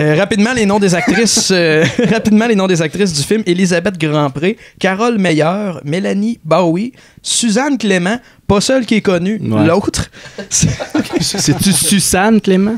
Euh, rapidement, les noms des actrices. euh, rapidement, les noms des actrices du film Elisabeth Grandpré, Carole Meyer, Mélanie Bowie, Suzanne Clément, pas celle qui est connue, Ouais. l'autre. C'est- C'est-tu Suzanne, Clément?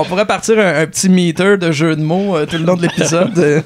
On pourrait partir un, un petit meter de jeu de mots euh, tout le long de l'épisode euh,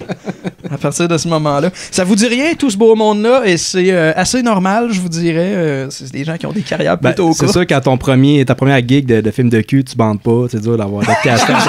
à partir de ce moment-là. Ça vous dit rien, tout ce beau monde-là, et c'est euh, assez normal, je vous dirais. euh, c'est des gens qui ont des carrières Ben, plutôt c'est sûr, quand ton premier, ta première gig de, de film de cul, tu bandes pas, c'est dur d'avoir d'adaptation.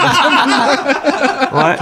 Ouais.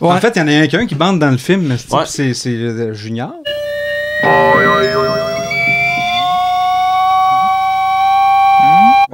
Ouais. En fait, il y en a un qu'un qui bande dans le film, mais c'est- Ouais. Junior.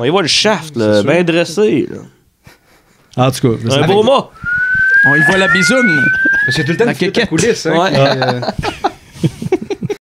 On y voit le shaft, là, bien dressé. là. en tout cas, je Un beau mât. On y voit la bisoune. C'est tout le temps La quéquette. coulisses. Hein, Ouais. qui, euh,